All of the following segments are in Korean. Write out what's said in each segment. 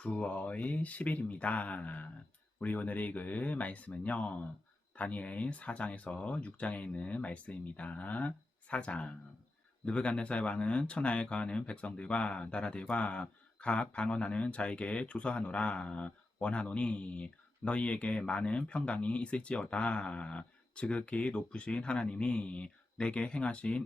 9월 10일입니다. 우리 오늘 읽을 말씀은요. 다니엘 4장에서 6장에 있는 말씀입니다. 4장. 느부갓네살 왕은 천하에 거하는 백성들과 나라들과 각 방언하는 자에게 조서하노라 원하노니 너희에게 많은 평강이 있을지어다. 지극히 높으신 하나님이 내게 행하신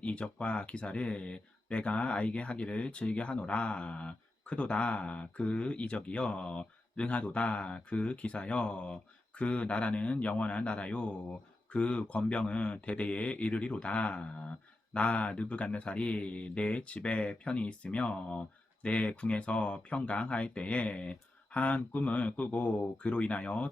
이적과 기사를 내가 알게 하기를 즐겨 하노라. 크도다. 그 이적이여. 능하도다. 그 기사여. 그 나라는 영원한 나라요. 그 권병은 대대에 이르리로다. 나 느부갓네살이 내 집에 편히 있으며 내 궁에서 평강할 때에 한 꿈을 꾸고 그로 인하여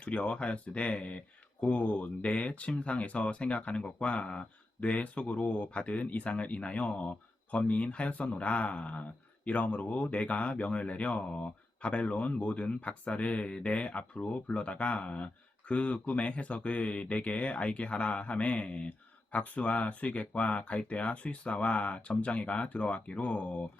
두려워하였으되 곧 내 침상에서 생각하는 것과 뇌 속으로 받은 이상을 인하여 번민하였었노라 이러므로 내가 명을 내려 바벨론 모든 박사를 내 앞으로 불러다가 그 꿈의 해석을 내게 알게 하라 하매 박수와 수의객과 갈대아 수의사와 점장이가 들어왔기로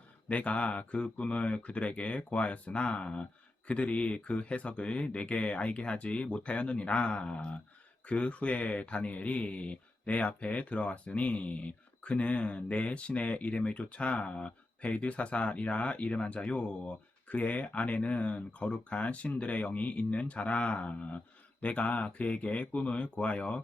내가 그 꿈을 그들에게 고하였으나 그들이 그 해석을 내게 알게 하지 못하였느니라. 그 후에 다니엘이 내 앞에 들어왔으니 그는 내 신의 이름을 쫓아 베이드사살이라 이름한 자요. 그의 안에는 거룩한 신들의 영이 있는 자라. 내가 그에게 꿈을 고하여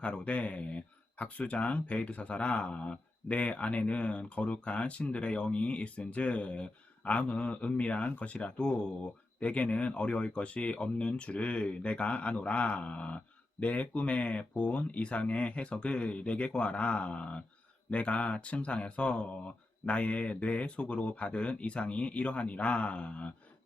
가로되 박수장 베이드사살아 내 안에는 거룩한 신들의 영이 있은즉 아무 은밀한 것이라도 내게는 어려울 것이 없는 줄을 내가 아노라. 내 꿈에 본 이상의 해석을 내게 구하라. 내가 침상에서 나의 뇌 속으로 받은 이상이 이러하니라.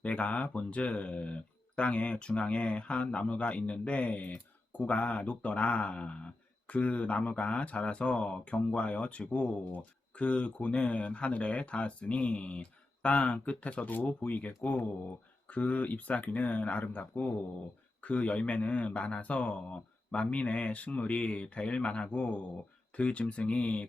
내가 본즉 땅의 중앙에 한 나무가 있는데 고가 높더라. 그 나무가 자라서 견고하여 지고 그 고는 하늘에 닿았으니 땅 끝에서도 보이겠고 그 잎사귀는 아름답고 그 열매는 많아서 만민의 식물이 될 만하고 그 짐승이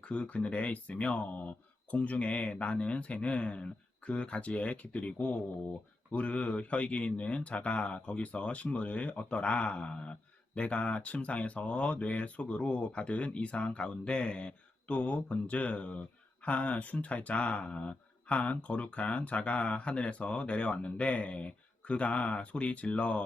그 그늘에 있으며 공중에 나는 새는 그 가지에 깃들이고 우르 혀익이 있는 자가 거기서 식물을 얻더라. 내가 침상에서 뇌 속으로 받은 이상 가운데 또 본즉 한 순찰자 한 거룩한 자가 하늘에서 내려왔는데 그가 소리 질러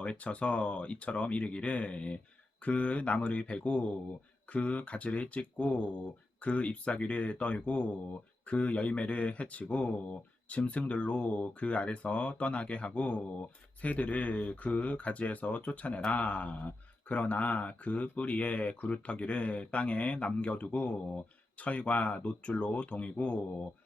외쳐서 이처럼 이르기를 그 나무를 베고 그 가지를 찢고 그 잎사귀를 떨고 그 열매를 해치고 짐승들로 그 아래서 떠나게 하고 새들을 그 가지에서 쫓아내라. 그러나 그 뿌리에 구루터기를 땅에 남겨두고 철과 노줄로 동이고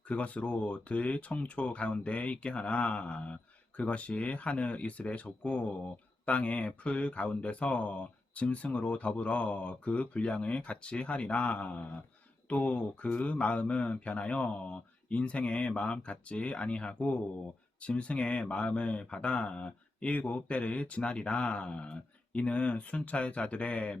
그것으로 들 청초 가운데 있게 하라. 그것이 하늘 이슬에 젖고 땅의 풀 가운데서 짐승으로 더불어 그 분량을 같이 하리라. 또 그 마음은 변하여 인생의 마음 같지 아니하고 짐승의 마음을 받아 일곱 때를 지나리라. 이는 순찰 자들의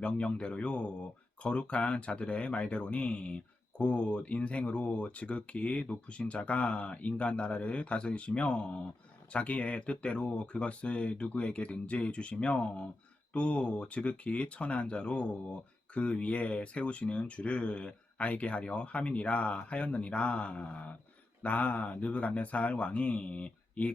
명령대로요 거룩한 자들의 말대로니 곧 인생으로 지극히 높으신 자가 인간 나라를 다스리시며 자기의 뜻대로 그것을 누구에게든지 주시며 또 지극히 천한 자로 그 위에 세우시는 줄을 알게 하려 함이니라 하였느니라. 나 느부갓네살 왕이 이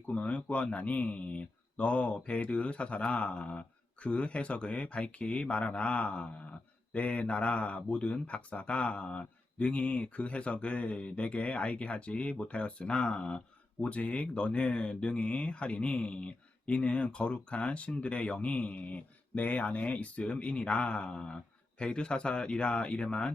꿈을 꾸었나니 너 베드 사사라 그 해석을 밝히 말하라. 내 나라 모든 박사가 능히 그 해석을 내게 알게 하지 못하였으나 오직 너는 능히 하리니 이는 거룩한 신들의 영이 내 안에 있음이니라. 베드사살이라 이름한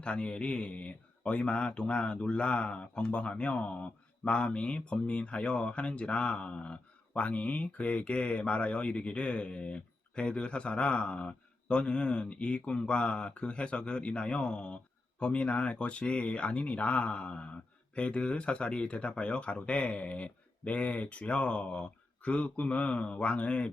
다니엘이 얼마 동안 놀라 벙벙하며 마음이 번민하여 하는지라 왕이 그에게 말하여 이르기를 베드사살아 너는 이 꿈과 그 해석을 인하여 범인할 것이 아니니라. 베드 사살이 대답하여 가로되 내 주여. 그 꿈은 왕을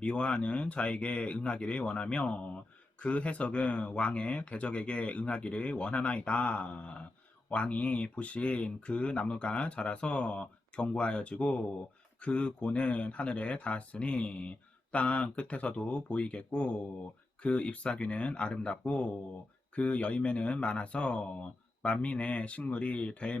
미워하는 자에게 응하기를 원하며 그 해석은 왕의 대적에게 응하기를 원하나이다. 왕이 보신 그 나무가 자라서 견고하여지고 그 고는 하늘에 닿았으니 땅 끝에서도 보이겠고 그 잎사귀는 아름답고 그 열매는 많아서 만민의 식물이 될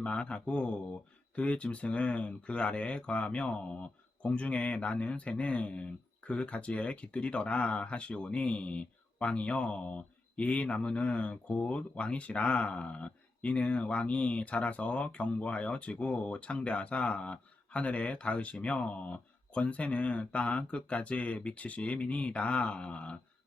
만하고 그 짐승은 그 아래에 거하며 공중에 나는 새는 그 가지에 깃들이더라 하시오니 왕이여 이 나무는 곧 왕이시라 이는 왕이 자라서 경고하여 지고 창대하사 하늘에 닿으시며 권세는 땅 끝까지 미치심이니이다.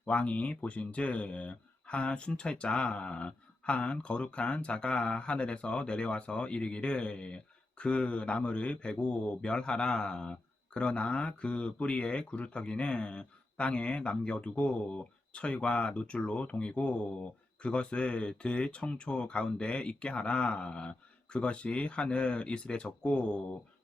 왕이 보신즉 한 순찰자 한 거룩한 자가 하늘에서 내려와서 이르기를 그 나무를 베고 멸하라. 그러나 그 뿌리의 구루터기는 땅에 남겨두고 철과 노줄로 동이고 그것을 들 청초 가운데 있게 하라. 그것이 하늘 이슬에 젖고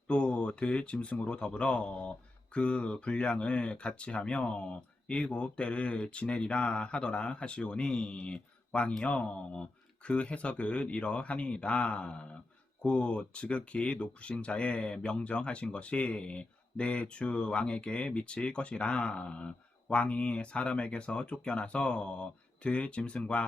또 들 짐승으로 더불어 그 분량을 같이 하며 일곱 대를 지내리라 하더라 하시오니 왕이여 그 해석은 이러하니이다. 곧 지극히 높으신 자의 명정하신 것이 내 주 왕에게 미칠 것이라. 왕이 사람에게서 쫓겨나서 들 짐승과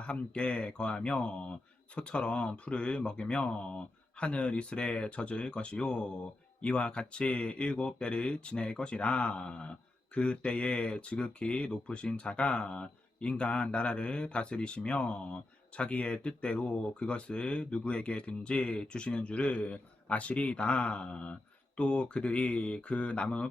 함께 거하며 소처럼 풀을 먹으며 하늘 이슬에 젖을 것이요 이와 같이 일곱 대를 지낼 것이라 그 때에 지극히 높으신 자가 인간 나라를 다스리시며 자기의 뜻대로 그것을 누구에게든지 주시는 줄을 아시리이다. 또 그들이 그 나무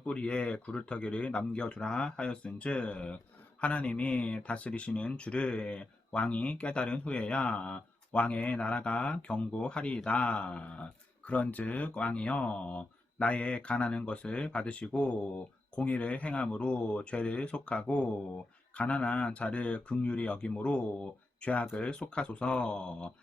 뿌리에 구르터기를 남겨두라 하였은즉 하나님이 다스리시는 줄을 왕이 깨달은 후에야 왕의 나라가 경고하리이다. 그런즉 왕이여 나의 가난한 것을 받으시고 공의를 행함으로 죄를 속하고 가난한 자를 극률이 여김으로 죄악을 속하소서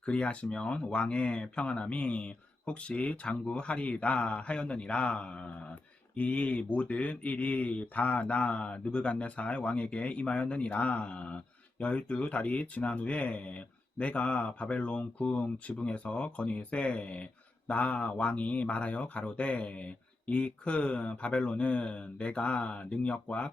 그리하시면 왕의 평안함이 혹시 장구하리이다 하였느니라. 이 모든 일이 다 나 느부갓네살 왕에게 임하였느니라. 열두 달이 지난 후에 내가 바벨론 궁 지붕에서 거니세 나 왕이 말하여 가로되 이 큰 바벨론은 내가 능력과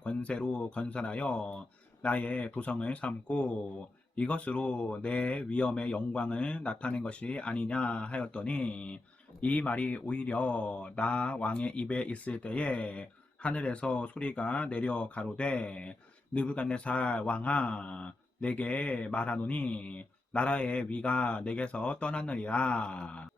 권세로 건설하여 나의 도성을 삼고 이것으로 내 위엄의 영광을 나타낸 것이 아니냐 하였더니 이 말이 오히려 나 왕의 입에 있을 때에 하늘에서 소리가 내려 가로되 느부갓네살 왕아 내게 말하노니 나라의 위가 내게서 떠났느니라.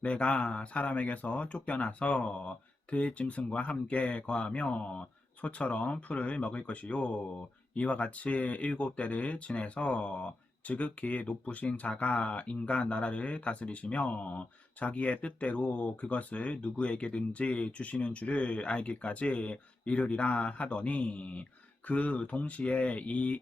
내가 사람에게서 쫓겨나서 들짐승과 함께 거하며 소처럼 풀을 먹을 것이요. 이와 같이 일곱 대를 지내서 지극히 높으신 자가 인간 나라를 다스리시며 자기의 뜻대로 그것을 누구에게든지 주시는 줄을 알기까지 이르리라 하더니 그 동시에 이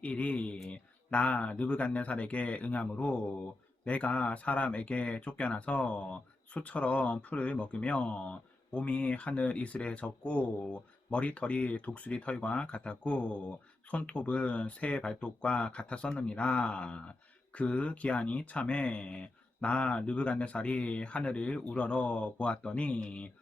일이 나 느부갓네살에게 응함으로 내가 사람에게 쫓겨나서 소처럼 풀을 먹으며 몸이 하늘 이슬에 젖고 머리털이 독수리 털과 같았고 손톱은 새 발톱과 같았었느니라. 그 기한이 참에 나 느부갓네살이 하늘을 우러러 보았더니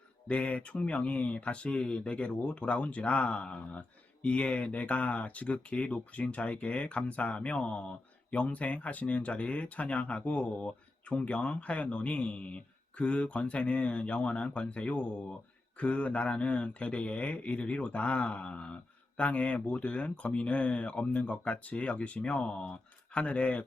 내 총명이 다시 내게로 돌아온지라. 이에 내가 지극히 높으신 자에게 감사하며 영생하시는 자를 찬양하고 존경하였노니 그 권세는 영원한 권세요 그 나라는 대대에 이르리로다. 땅의 모든 거민을 없는 것 같이 여기시며 하늘의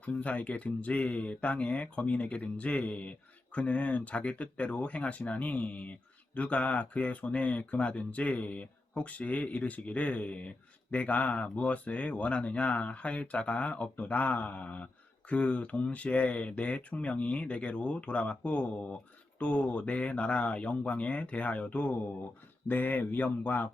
군사에게든지 땅의 거민에게든지 그는 자기 뜻대로 행하시나니 누가 그의 손에 금하든지 혹시 이르시기를 내가 무엇을 원하느냐 할 자가 없도다. 그 동시에 내 총명이 내게로 돌아왔고 또 내 나라 영광에 대하여도 내 위엄과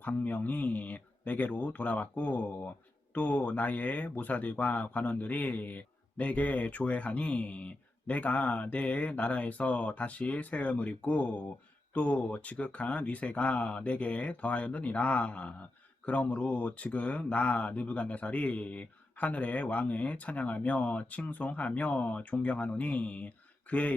광명이 내게로 돌아왔고 또 나의 모사들과 관원들이 내게 조회하니 내가 내 나라에서 다시 세움을 입고 또 지극한 위세가 내게 더하였느니라. 그러므로 지금 나 느부갓네살이 하늘의 왕을 찬양하며 칭송하며 존경하노니 그의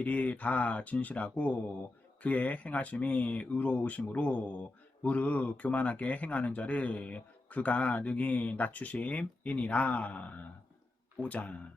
일이 다 진실하고 그의 행하심이 의로우심으로 무릇 교만하게 행하는 자를 그가 능히 낮추심이니라. 5장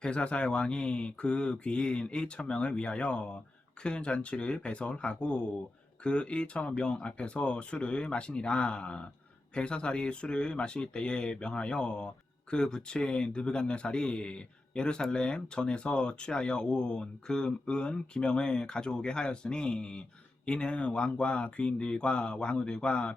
베사살 왕이 그 귀인 1천명을 위하여 큰 잔치를 배설하고 그 1천명 앞에서 술을 마시니라. 베사살이 술을 마실 때에 명하여 그 부친 느부갓네살이 예루살렘 전에서 취하여 온 금, 은, 기명을 가져오게 하였으니 이는 왕과 귀인들과 왕후들과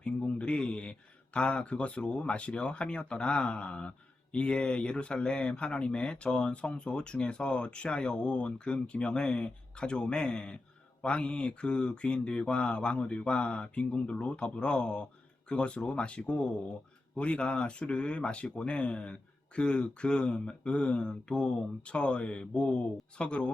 빈궁들이 다 그것으로 마시려 함이었더라. 이에 예루살렘 하나님의 전 성소 중에서 취하여 온 금 기명을 가져오매 왕이 그 귀인들과 왕후들과 빈궁들로 더불어 그것으로 마시고 우리가 술을 마시고는 그 금, 은, 동, 철, 목, 석으로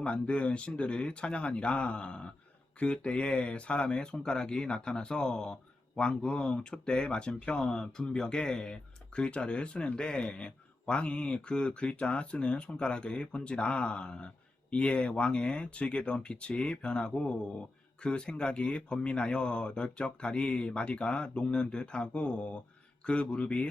만든 신들을 찬양하니라. 그때에 사람의 손가락이 나타나서 왕궁 촛대 맞은편 분벽에 글자를 쓰는데 왕이 그 글자 쓰는 손가락을 본지라. 이에 왕의 즐기던 빛이 변하고 그 생각이 번민하여 넓적 다리 마디가 녹는 듯하고 그 무릎이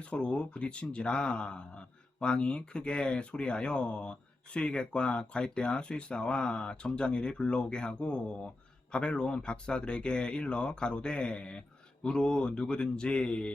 서로 부딪힌지라. 왕이 크게 소리하여 수의객과 과일대와 수의사와 점장이를 불러오게 하고 바벨론 박사들에게 일러 가로되 우로 누구든지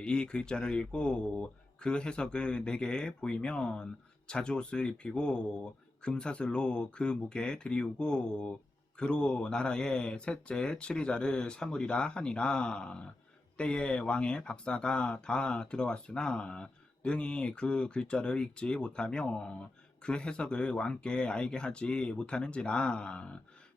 이 글자를 읽고 그 해석을 내게 보이면 자주옷을 입히고 금사슬로 그 목에 들이우고 그로 나라의 셋째 칠리자를 삼으리라 하니라. 때에 왕의 박사가 다 들어왔으나 능히 그 글자를 읽지 못하며 그 해석을 왕께 알게 하지 못하는지라.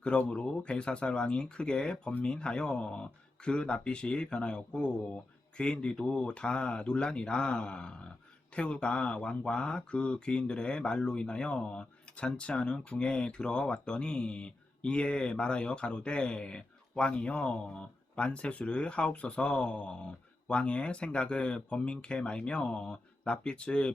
그러므로 벨사살 왕이 크게 번민하여 그 낯빛이 변하였고 귀인들도 다 놀라니라. 태우가 왕과 그 귀인들의 말로 인하여 잔치하는 궁에 들어왔더니 이에 말하여 가로되 왕이여 만세수를 하옵소서 왕의 생각을 번민케 말며 낯빛을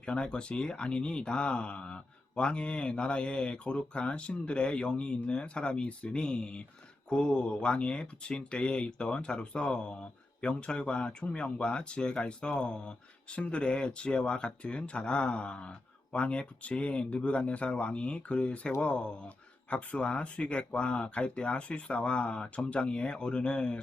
변할 것이 아니니이다. 왕의 나라에 거룩한 신들의 영이 있는 사람이 있으니 곧 왕의 부친 때에 있던 자로서 명철과 총명과 지혜가 있어 신들의 지혜와 같은 자라. 왕의 부친 느부갓네살 왕이 그를 세워 박수와 수의객과 갈대아 수의사와 점장이의 어른을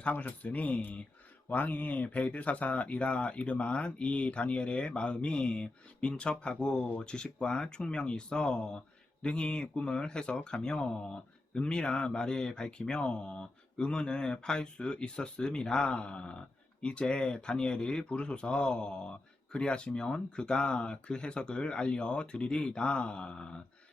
삼으셨으니 왕이 베드사사이라 이름한 이 다니엘의 마음이 민첩하고 지식과 총명이 있어 능히 꿈을 해석하며 은밀한 말을 밝히며 의문을 파일 수 있었음이라. 이제 다니엘을 부르소서 그리하시면 그가 그 해석을 알려 드리리이다.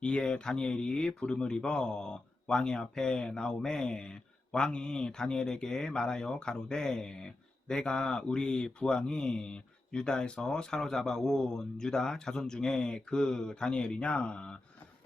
이에 다니엘이 부름을 입어 왕의 앞에 나오매 왕이 다니엘에게 말하여 가로되 내가 우리 부왕이 유다에서 사로잡아 온 유다 자손 중에 그 다니엘이냐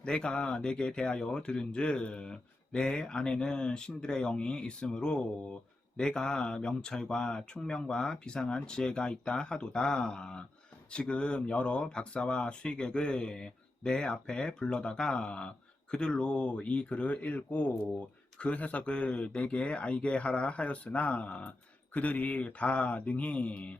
내가 내게 대하여 들은즉 내 안에는 신들의 영이 있으므로 내가 명철과 총명과 비상한 지혜가 있다 하도다. 지금 여러 박사와 수의객을 내 앞에 불러다가 그들로 이 글을 읽고 그 해석을 내게 알게 하라 하였으나 그들이 다 능히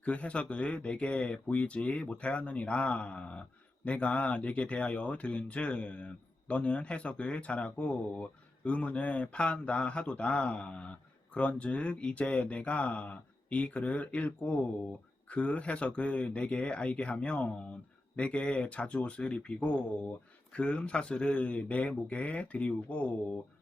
그 해석을 내게 보이지 못하였느니라. 내가 내게 대하여 들은즉 너는 해석을 잘하고 의문을 파한다 하도다. 그런즉 이제 내가 이 글을 읽고 그 해석을 내게 알게 하면 내게 자주 옷을 입히고 금 사슬을 내 목에 들이우고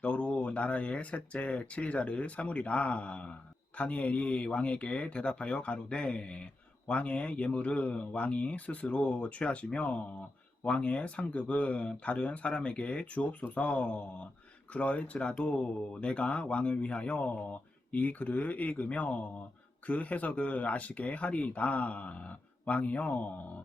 너로 나라의 셋째 칠리자를 삼으리라. 다니엘이 왕에게 대답하여 가로되 왕의 예물은 왕이 스스로 취하시며 왕의 상급은 다른 사람에게 주옵소서. 그러할지라도 내가 왕을 위하여 이 글을 읽으며 그 해석을 아시게 하리이다. 왕이여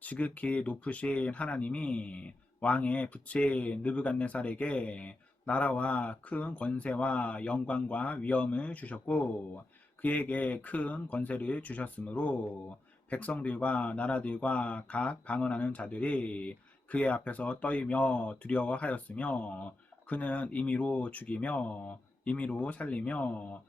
지극히 높으신 하나님이 왕의 부친 느부갓네살에게 나라와 큰 권세와 영광과 위엄을 주셨고 그에게 큰 권세를 주셨으므로 백성들과 나라들과 각 방언하는 자들이 그의 앞에서 떨며 두려워하였으며 그는 임의로 죽이며 임의로 살리며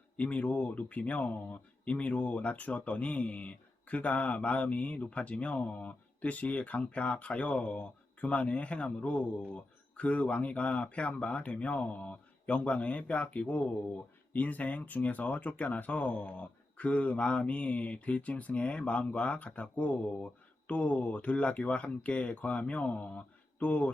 임의로 높이며 임의로 낮추었더니 그가 마음이 높아지며 뜻이 강팍하여 교만을 행함으로 그 왕위가 패한 바 되며 영광을 빼앗기고 인생 중에서 쫓겨나서 그 마음이 들짐승의 마음과 같았고 또 들나귀와 함께 거하며 또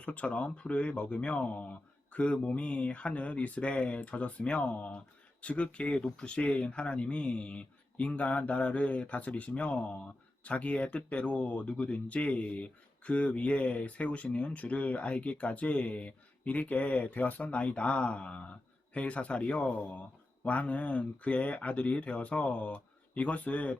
소처럼 풀을 먹으며 그 몸이 하늘 이슬에 젖었으며 지극히 높으신 하나님이 인간 나라를 다스리시며 자기의 뜻대로 누구든지 그 위에 세우시는 줄을 알기까지 이르게 되었었나이다. 벨사살이여 왕은 그의 아들이 되어서 이것을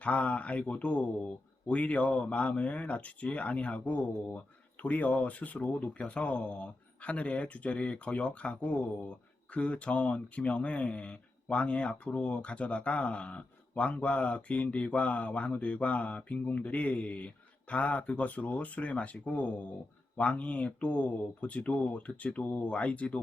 다 알고도 오히려 마음을 낮추지 아니하고 도리어 스스로 높여서 하늘의 주제를 거역하고 그 전 기명을 왕의 앞으로 가져다가 왕과 귀인들과 왕후들과 빈궁들이 다 그것으로 술을 마시고 왕이 또 보지도 듣지도 알지도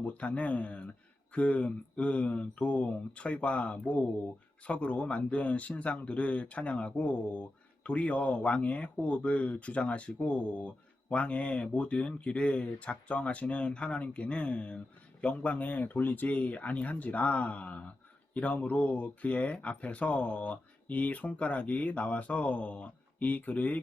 못하는 금, 은, 동, 철과 모, 석으로 만든 신상들을 찬양하고 도리어 왕의 호흡을 주장하시고 왕의 모든 길을 작정하시는 하나님께는 영광을 돌리지 아니한지라. 이러므로 그의 앞에서 이 손가락이 나와서 이 글을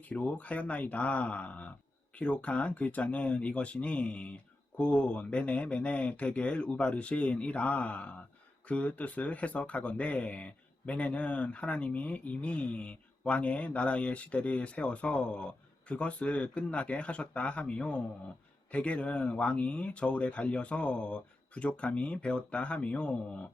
기록하였나이다. 기록한 글자는 이것이니 곧 메네 메네 데겔 우바르신 이라. 그 뜻을 해석하건대 메네는 하나님이 이미 왕의 나라의 시대를 세워서 그것을 끝나게 하셨다 함이요. 데겔은 왕이 저울에 달려서 부족함이 배었다 함이요.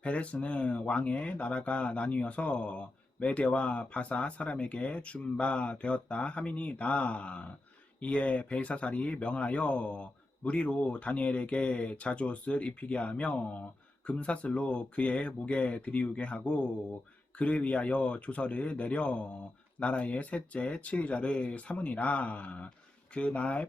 베레스는 왕의 나라가 나뉘어서 메대와 바사 사람에게 준바 되었다 함이니이다. 이에 벨사살이 명하여 무리로 다니엘에게 자주옷을 입히게 하며 금사슬로 그의 목에 들이우게 하고 그를 위하여 조서를 내려 나라의 셋째 치리자를 삼으니라. 그날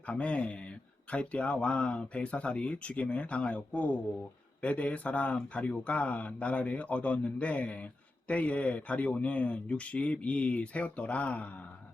밤에 갈대아 왕 벨사살이 죽임을 당하였고 메대 사람 다리오가 나라를 얻었는데 때에 다리오는 62세였더라.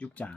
6장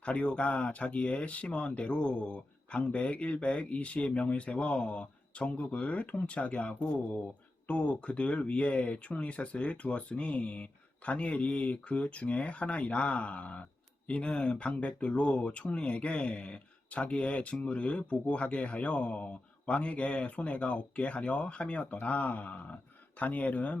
다리오가 자기의 심원대로 방백 120명을 세워 전국을 통치하게 하고 또 그들 위에 총리셋을 두었으니 다니엘이 그 중에 하나이라. 이는 방백들로 총리에게 자기의 직무를 보고하게 하여 왕에게 손해가 없게 하려 함이었더라. 다니엘은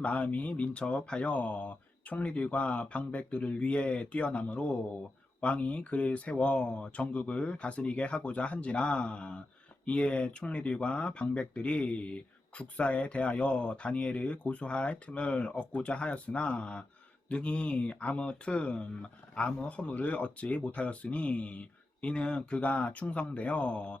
마음이 민첩하여 총리들과 방백들을 위해 뛰어남으로 왕이 그를 세워 전국을 다스리게 하고자 한지라. 이에 총리들과 방백들이 국사에 대하여 다니엘을 고소할 틈을 얻고자 하였으나 능히 아무 틈, 아무 허물을 얻지 못하였으니 이는 그가 충성되어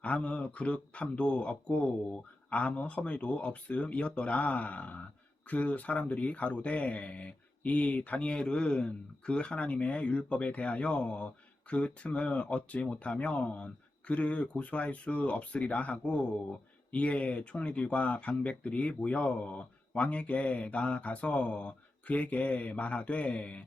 아무 그릇함도 없고 아무 허물도 없음이었더라. 그 사람들이 가로되 이 다니엘은 그 하나님의 율법에 대하여 그 틈을 얻지 못하면 그를 고소할 수 없으리라 하고 이에 총리들과 방백들이 모여 왕에게 나아가서 그에게 말하되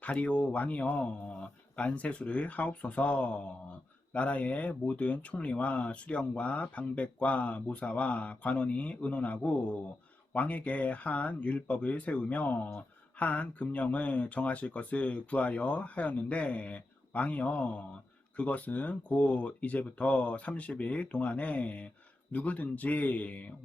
다리오 왕이여 만세수를 하옵소서 나라의 모든 총리와 수령과 방백과 모사와 관원이 의논하고 왕에게 한 율법을 세우며 한 금령을 정하실 것을 구하여 하였는데 왕이여 그것은 곧 이제부터 30일 동안에 누구든지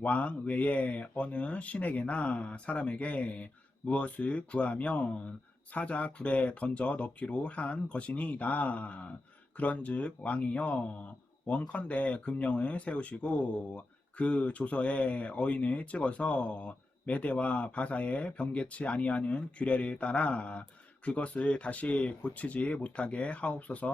왕 외에 어느 신에게나 사람에게 무엇을 구하면 사자 굴에 던져 넣기로 한 것이니이다. 그런즉 왕이여 원컨대 금령을 세우시고 그 조서에 어인을 찍어서 메대와 바사에 병개치 아니하는 규례를 따라 그것을 다시 고치지 못하게 하옵소서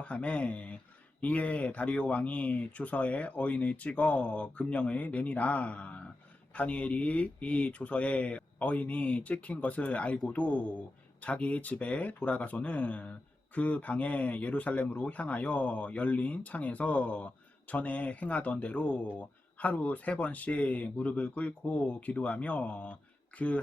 하매 이에 다리오 왕이 조서에 어인을 찍어 금령을 내니라. 다니엘이 이 조서에 어인이 찍힌 것을 알고도 자기 집에 돌아가서는 그 방에 예루살렘으로 향하여 열린 창에서 전에 행하던 대로 하루 세 번씩 무릎을 꿇고 기도하며 그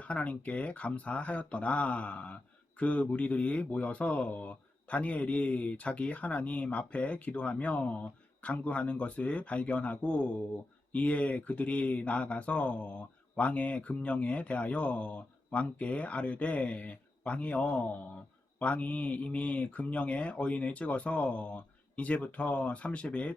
하나님께 감사하였더라. 그 무리들이 모여서 다니엘이 자기 하나님 앞에 기도하며 간구하는 것을 발견하고 이에 그들이 나아가서 왕의 금령에 대하여 왕께 아뢰되 왕이여 왕이 이미 금령에 어인을 찍어서 이제부터 30일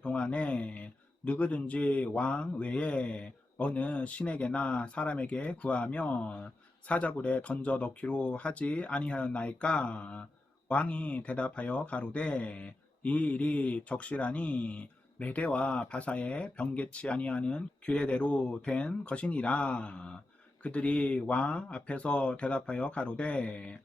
동안에 누구든지 왕 외에 어느 신에게나 사람에게 구하면 사자굴에 던져 넣기로 하지 아니하였나이까 왕이 대답하여 가로되 이 일이 적실하니 메대와 바사에 병개치 아니하는 규례대로 된 것이니라. 그들이 왕 앞에서 대답하여 가로되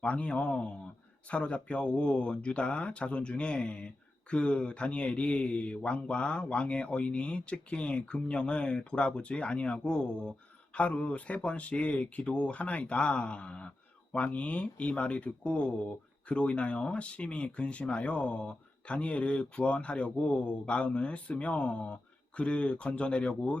왕이여 사로잡혀 온 유다 자손 중에 그 다니엘이 왕과 왕의 어인이 찍힌 금령을 돌아보지 아니하고 하루 세 번씩 기도하나이다. 왕이 이 말을 듣고 그로 인하여 심히 근심하여 다니엘을 구원하려고 마음을 쓰며 그를 건져내려고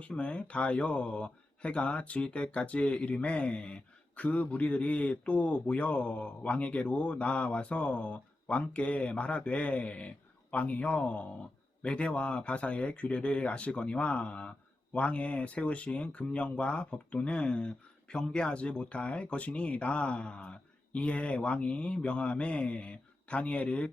힘을 다하여 해가 질 때까지 이름에 그 무리들이 또 모여 왕에게로 나와서 왕께 말하되 왕이여 메대와 바사의 규례를 아시거니와 왕의 세우신 금령과 법도는 변개하지 못할 것이니이다. 이에 왕이 명함에 다니엘을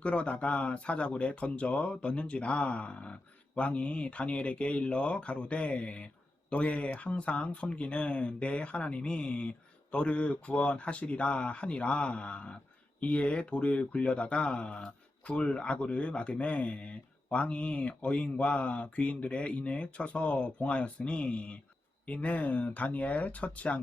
끌어다가 사자굴에 던져 넣는지라 왕이 다니엘에게 일러 가로되 너의 항상 섬기는 내 하나님이 너를 구원하시리라 하니라 이에 돌을 굴려다가 굴 아구를 막음에 왕이 어인과 귀인들의 인을 쳐서 봉하였으니 이는 다니엘 처치한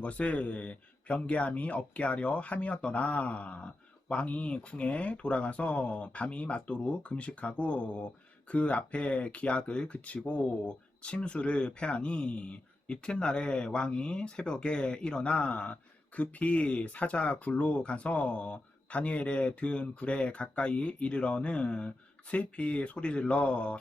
것을 변개함이 없게 하려 함이었더라. 왕이 궁에 돌아가서 밤이 맞도록 금식하고 그 앞에 기약을 그치고 침수를 패하니 이튿날에 왕이 새벽에 일어나 급히 사자 굴로 가서 다니엘의 든 굴에 가까이 이르러는 슬피 소리질러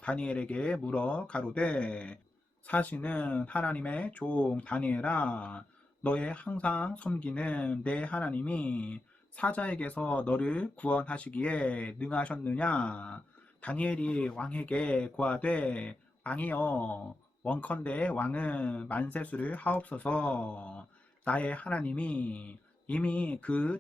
다니엘에게 물어 가로되 사시는 하나님의 종 다니엘아 너의 항상 섬기는 내 하나님이 사자에게서 너를 구원하시기에 능하셨느냐? 다니엘이 왕에게 고하되 왕이여 원컨대 왕은 만세수를 하옵소서 나의 하나님이 이미 그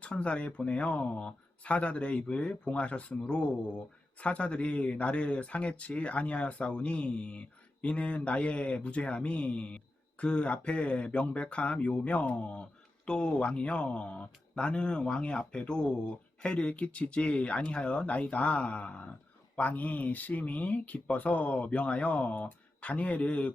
천사를 보내어 사자들의 입을 봉하셨으므로 사자들이 나를 상해치 아니하였사오니 이는 나의 무죄함이 그 앞에 명백함이오며 또 왕이여 나는 왕의 앞에도 해를 끼치지 아니하였나이다. 왕이 심히 기뻐서 명하여 다니엘을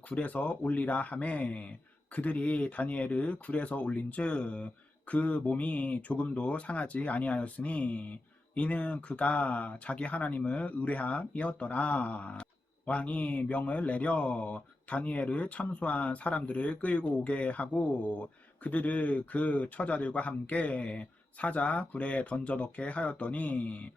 굴에서 올리라 하매 그들이 다니엘을 굴에서 올린즉 그 몸이 조금도 상하지 아니하였으니 이는 그가 자기 하나님을 의뢰함이었더라. 왕이 명을 내려 다니엘을 참수한 사람들을 끌고 오게 하고 그들을 그 처자들과 함께 사자 굴에 던져 넣게 하였더니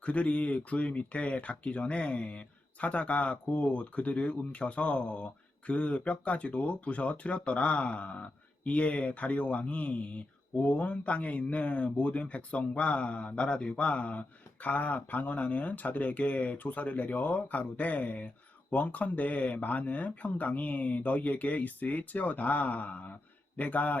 그들이 굴 밑에 닿기 전에 사자가 곧 그들을 움켜서 그 뼈까지도 부셔뜨렸더라. 이에 다리오 왕이 온 땅에 있는 모든 백성과 나라들과 각 방언하는 자들에게 조사를 내려 가로되 원컨대 많은 평강이 너희에게 있을지어다. 내가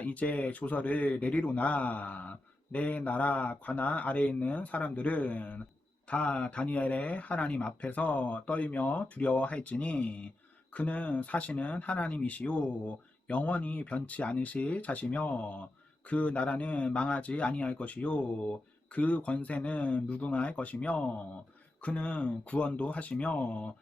이제 조서를 내리로나 내 나라 관아 아래에 있는 사람들은 다 다니엘의 하나님 앞에서 떨며 두려워할지니 그는 사시는 하나님이시요 영원히 변치 않으실 자시며 그 나라는 망하지 아니할 것이요 그 권세는 무궁할 것이며 그는 구원도 하시며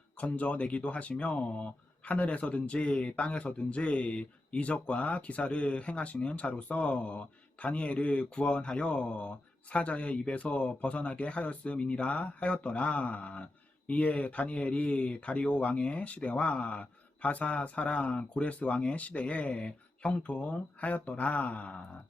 건져내기도 하시며 하늘에서든지 땅에서든지 이적과 기사를 행하시는 자로서 다니엘을 구원하여 사자의 입에서 벗어나게 하였음이니라 하였더라. 이에 다니엘이 다리오 왕의 시대와 바사 사랑 고레스 왕의 시대에 형통하였더라.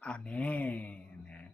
아멘.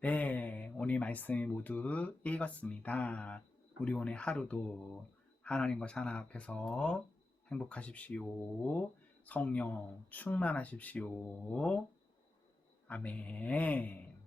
네, 오늘 말씀 모두 읽었습니다. 우리 오늘 하루도 하나님과 하나 앞에서 행복하십시오. 성령 충만하십시오. 아멘.